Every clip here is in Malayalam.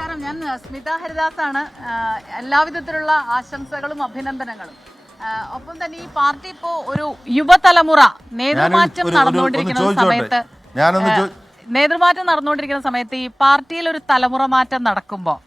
നമസ്കാരം. ഞാൻ സ്മിത ഹരിദാസാണ്. ആണ് എല്ലാവിധത്തിലുള്ള ആശംസകളും അഭിനന്ദനങ്ങളും. ഒപ്പം തന്നെ ഈ പാർട്ടി ഇപ്പോ ഒരു യുവതലമുറ നേതൃമാറ്റം നടന്നുകൊണ്ടിരിക്കുന്ന? സമയത്ത് നേതൃമാറ്റം നടന്നുകൊണ്ടിരിക്കുന്ന സമയത്ത് ഈ പാർട്ടിയിൽ ഒരു തലമുറ മാറ്റം നടക്കുമ്പോൾ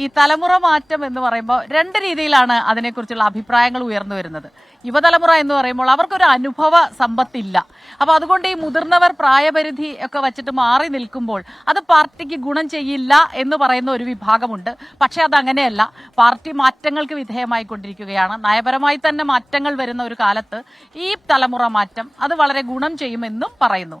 ഈ തലമുറ മാറ്റം എന്ന് പറയുമ്പോൾ രണ്ട് രീതിയിലാണ് അതിനെക്കുറിച്ചുള്ള അഭിപ്രായങ്ങൾ ഉയർന്നു വരുന്നത്. യുവതലമുറ എന്ന് പറയുമ്പോൾ അവർക്കൊരു അനുഭവ സമ്പത്തില്ല. അപ്പോൾ അതുകൊണ്ട് ഈ മുതിർന്നവർ പ്രായപരിധി ഒക്കെ വച്ചിട്ട് മാറി നിൽക്കുമ്പോൾ അത് പാർട്ടിക്ക് ഗുണം ചെയ്യില്ല എന്ന് പറയുന്ന ഒരു വിഭാഗമുണ്ട്. പക്ഷേ അതങ്ങനെയല്ല. പാർട്ടി മാറ്റങ്ങൾക്ക് വിധേയമായിക്കൊണ്ടിരിക്കുകയാണ്. നയപരമായി തന്നെ മാറ്റങ്ങൾ വരുന്ന ഒരു കാലത്ത് ഈ തലമുറ മാറ്റം അത് വളരെ ഗുണം ചെയ്യുമെന്നും പറയുന്നു.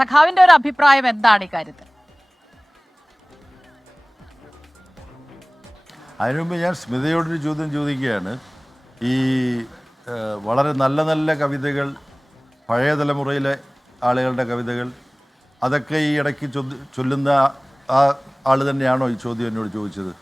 സഖാവിന്റെ ഒരു അഭിപ്രായം എന്താണ് ഇക്കാര്യത്തിൽ അതിനു മുമ്പ് ഞാൻ സ്മിതയോടൊരു ചോദ്യം ചോദിക്കുകയാണ്. ഈ വളരെ നല്ല നല്ല കവിതകൾ പഴയ തലമുറയിലെ ആളുകളുടെ കവിതകൾ അതൊക്കെ ഈ ഇടയ്ക്ക് ചൊല്ലുന്ന ആ ആൾ തന്നെയാണോ ഈ ചോദ്യം എന്നോട് ചോദിച്ചത്?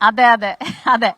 അതെ അതെ അതെ.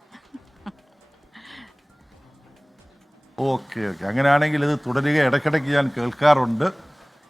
Okay okay. അങ്ങനെയാണെങ്കിൽ ഇത് തുടരുക. ഇടയ്ക്കിടയ്ക്ക് ഞാൻ കേൾക്കാറുണ്ട്.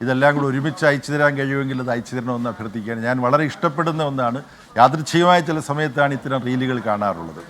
ഇതെല്ലാം കൂടെ ഒരുമിച്ച് അയച്ചു തരാൻ കഴിയുമെങ്കിൽ അത് അയച്ചു തരണമെന്ന് അഭ്യർത്ഥിക്കുകയാണ്. ഞാൻ വളരെ ഇഷ്ടപ്പെടുന്ന ഒന്നാണ്. യാദൃച്ഛികമായ ചില സമയത്താണ് ഇത്തരം റീലുകൾ കാണാറുള്ളത്.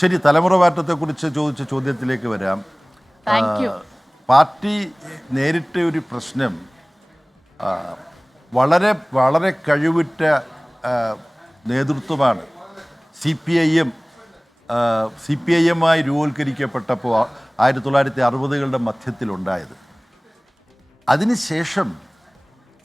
ശരി തലമുറ മാറ്റത്തെക്കുറിച്ച് ചോദിച്ച ചോദ്യത്തിലേക്ക് വരാം. പാർട്ടി നേരിട്ട ഒരു പ്രശ്നം വളരെ വളരെ കഴിവുറ്റ നേതൃത്വമാണ്. C P I M C P I എമ്മായി രൂപവൽക്കരിക്കപ്പെട്ടപ്പോൾ ആയിരത്തി തൊള്ളായിരത്തി അറുപതുകളുടെ മധ്യത്തിലുണ്ടായത്. അതിനുശേഷം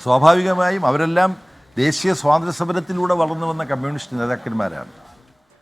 സ്വാഭാവികമായും അവരെല്ലാം ദേശീയ സ്വാതന്ത്ര്യ സമരത്തിലൂടെ വളർന്നു വന്ന കമ്മ്യൂണിസ്റ്റ് നേതാക്കന്മാരാണ്.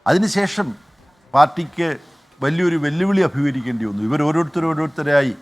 അതിനുശേഷം പാർട്ടിക്ക് വലിയൊരു വെല്ലുവിളി അഭിമുഖീകരിക്കേണ്ടി വന്നു. ഇവർ ഓരോരുത്തർ ഓരോരുത്തരായി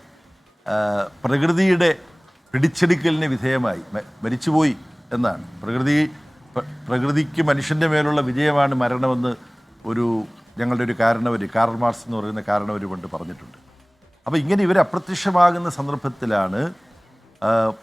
പ്രകൃതിയുടെ പിടിച്ചെടുക്കലിന് വിധേയമായി. മരിച്ചുപോയി എന്നാണ്. പ്രകൃതി പ്രകൃതിക്ക് മനുഷ്യന്റെ മേലുള്ള വിജയമാണ് മരണമെന്ന് ഒരു ഞങ്ങളുടെ ഒരു കാരണവർ കാർൽ മാർക്സ് എന്ന് പറയുന്ന കാരണവർ കൊണ്ട് പറഞ്ഞിട്ടുണ്ട്. അപ്പോൾ ഇങ്ങനെ ഇവർ അപ്രത്യക്ഷമാകുന്ന സന്ദർഭത്തിലാണ്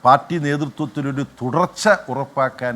പാർട്ടി നേതൃത്വത്തിനൊരു തുടർച്ച ഉറപ്പാക്കാൻ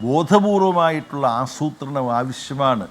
ബോധപൂർവമായിട്ടുള്ള ആസൂത്രണം ആവശ്യമാണ്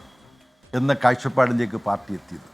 എന്ന കാഴ്ചപ്പാടിലേക്ക് പാർട്ടി എത്തിയത്.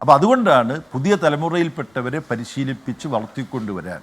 അപ്പോൾ അതുകൊണ്ടാണ് പുതിയ തലമുറയിൽപ്പെട്ടവരെ പരിശീലിപ്പിച്ച് വളർത്തിക്കൊണ്ടുവരാൻ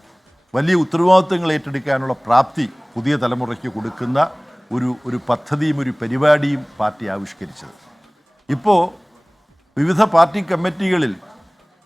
വലിയ ഉത്തരവാദിത്തങ്ങൾ ഏറ്റെടുക്കാനുള്ള പ്രാപ്തി പുതിയ തലമുറയ്ക്ക് കൊടുക്കുന്ന ഒരു ഒരു പദ്ധതിയും ഒരു പരിപാടിയും പാർട്ടി ആവിഷ്കരിച്ചത്. ഇപ്പോൾ വിവിധ പാർട്ടി കമ്മിറ്റികളിൽ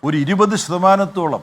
ഒരു ഇരുപത് ശതമാനത്തോളം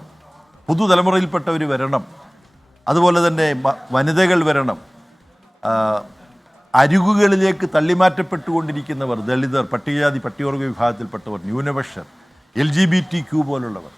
പുതുതലമുറയിൽപ്പെട്ടവർ വരണം അതുപോലെ തന്നെ വനിതകൾ വരണം. അരികുകളിലേക്ക് തള്ളിമാറ്റപ്പെട്ടുകൊണ്ടിരിക്കുന്നവർ ദളിതർ പട്ടികജാതി പട്ടികവർഗ വിഭാഗത്തിൽപ്പെട്ടവർ ന്യൂനപക്ഷർ L G B T Q പോലുള്ളവർ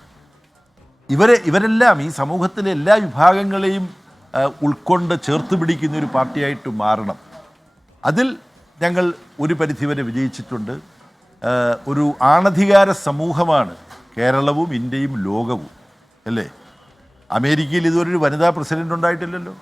ഇവരെ ഇവരെല്ലാം ഈ സമൂഹത്തിലെ എല്ലാ വിഭാഗങ്ങളെയും ഉൾക്കൊണ്ട് ചേർത്ത് പിടിക്കുന്ന ഒരു പാർട്ടിയായിട്ട് മാറണം. അതിൽ ഞങ്ങൾ ഒരു പരിധിവരെ വിജയിച്ചിട്ടുണ്ട്. ഒരു ആണധികാര സമൂഹമാണ് കേരളവും ഇന്ത്യയും ലോകവും അല്ലേ? അമേരിക്കയിൽ ഇതുവരെ ഒരു വനിതാ പ്രസിഡന്റ് ഉണ്ടായിട്ടില്ലല്ലോ.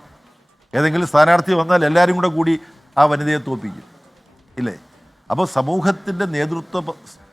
ഏതെങ്കിലും സ്ഥാനാർത്ഥി വന്നാൽ എല്ലാവരും കൂടെ കൂടി ആ വനിതയെ തോപ്പിക്കും ഇല്ലേ? അപ്പോൾ സമൂഹത്തിന്റെ നേതൃത്വ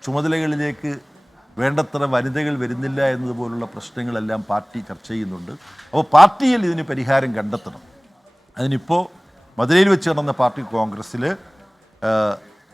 ചുമതലകളിലേക്ക് വേണ്ടത്ര വനിതകൾ വരുന്നില്ല എന്നതുപോലുള്ള പ്രശ്നങ്ങളെല്ലാം പാർട്ടി ചർച്ച ചെയ്യുന്നുണ്ട്. അപ്പോൾ പാർട്ടിയിൽ ഇതിന് പരിഹാരം കണ്ടെത്തണം. അതിനിപ്പോൾ മധുരയിൽ വെച്ച് നടന്ന പാർട്ടി കോൺഗ്രസ്സിൽ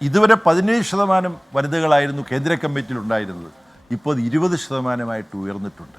ഇതുവരെ പതിനേഴ് ശതമാനം വനിതകളായിരുന്നു കേന്ദ്ര കമ്മിറ്റിയിൽ ഉണ്ടായിരുന്നത്. ഇപ്പോൾ അത് ഇരുപത് ശതമാനമായിട്ട് ഉയർന്നിട്ടുണ്ട്.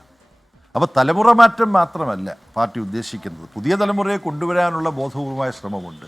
അപ്പോൾ തലമുറ മാറ്റം മാത്രമല്ല പാർട്ടി ഉദ്ദേശിക്കുന്നത്. പുതിയ തലമുറയെ കൊണ്ടുവരാനുള്ള ബോധപൂർവമായ ശ്രമമുണ്ട്.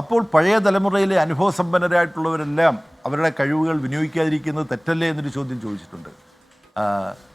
അപ്പോൾ പഴയ തലമുറയിലെ അനുഭവസമ്പന്നരായിട്ടുള്ളവരെല്ലാം അവരുടെ കഴിവുകൾ വിനിയോഗിക്കാതിരിക്കുന്നത് തെറ്റല്ലേ എന്നൊരു ചോദ്യം ചോദിച്ചിട്ടുണ്ട്.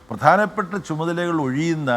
പ്രധാനപ്പെട്ട ചുമതലകൾ ഒഴിയുന്ന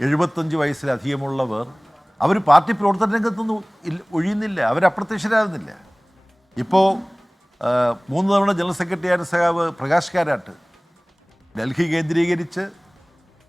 എഴുപത്തഞ്ച് വയസ്സിലധികമുള്ളവർ അവർ പാർട്ടി പ്രവർത്തന രംഗത്തൊന്നും ഇല്ല ഒഴിയുന്നില്ല അവർ അപ്രത്യക്ഷരാകുന്നില്ല. ഇപ്പോൾ മൂന്ന് തവണ ജനറൽ സെക്രട്ടറി ആയ സഖാവ് പ്രകാശ് കാരാട്ട് ഡൽഹി കേന്ദ്രീകരിച്ച്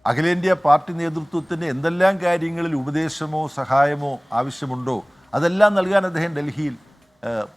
അഖിലേന്ത്യാ പാർട്ടി നേതൃത്വത്തിന് എന്തെല്ലാം കാര്യങ്ങളിൽ ഉപദേശമോ സഹായമോ ആവശ്യമുണ്ടോ അതെല്ലാം നൽകാൻ അദ്ദേഹം ഡൽഹിയിൽ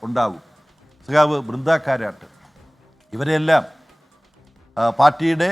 ഉണ്ടാവും സഖാവ് ബൃന്ദാക്കാരാട്ട് ഇവരെല്ലാം പാർട്ടിയുടെ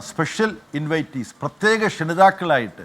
സ്പെഷ്യൽ ഇൻവൈറ്റീസ് പ്രത്യേക ക്ഷണിതാക്കളായിട്ട്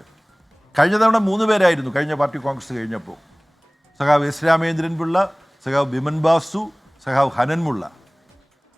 കഴിഞ്ഞ തവണ മൂന്ന് പേരായിരുന്നു കഴിഞ്ഞ പാർട്ടി കോൺഗ്രസ് കഴിഞ്ഞപ്പോൾ. സഖാവ് എസ് രാമേന്ദ്രൻ പിള്ള സഖാവ് ബിമൻ ബാസു സഖാവ് ഹനൻമുള്ള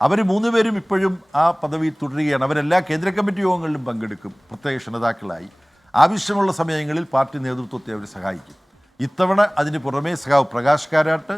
അവർ മൂന്ന് പേരും ഇപ്പോഴും ആ പദവി തുടരുകയാണ്. അവരെല്ലാ കേന്ദ്ര കമ്മിറ്റി യോഗങ്ങളിലും പങ്കെടുക്കും. പ്രത്യേക ക്ഷണിതാക്കളായി. ആവശ്യമുള്ള സമയങ്ങളിൽ പാർട്ടി നേതൃത്വത്തെ അവർ സഹായിക്കും. ഇത്തവണ അതിന് പുറമെ സഖാവ് പ്രകാശ് കാരാട്ട്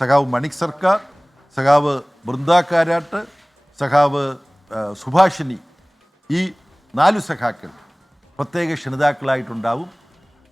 സഖാവ് മണിക് സർക്കാർ സഖാവ് ബൃന്ദ കാരാട്ട് സഖാവ് സുഭാഷിനി ഈ നാല് സഖാക്കൾ പ്രത്യേക ക്ഷണിതാക്കളായിട്ടുണ്ടാവും.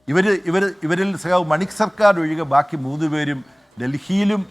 ഇവർ ഇവർ ഇവരിൽ സഖാവ് മണിക് സർക്കാർ ഒഴികെ ബാക്കി മൂന്ന് പേരും ഡൽഹിയിലും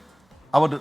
അവർ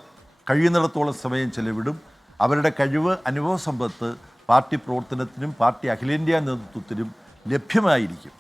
കഴിയുന്നിടത്തോളം സമയം ചെലവിടും. അവരുടെ കഴിവ് അനുഭവ സമ്പത്ത് പാർട്ടി പ്രവർത്തനത്തിനും പാർട്ടി അഖിലേന്ത്യാ നേതൃത്വത്തിനും ലഭ്യമായിരിക്കും.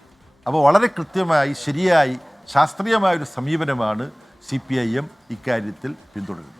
അപ്പോൾ വളരെ കൃത്യമായി ശരിയായി ശാസ്ത്രീയമായൊരു സമീപനമാണ് സി പി ഐ എം ഇക്കാര്യത്തിൽ പിന്തുടരുന്നത്.